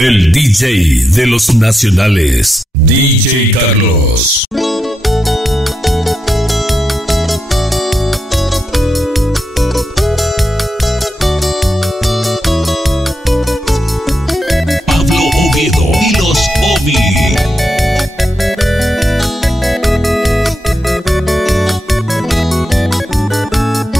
El DJ de los nacionales, DJ Carlos.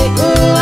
Ooh.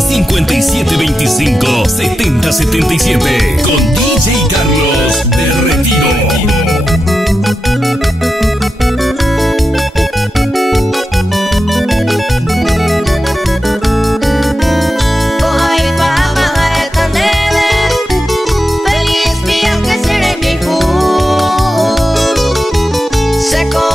5725 7077 con DJ Carlos.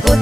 Corazón así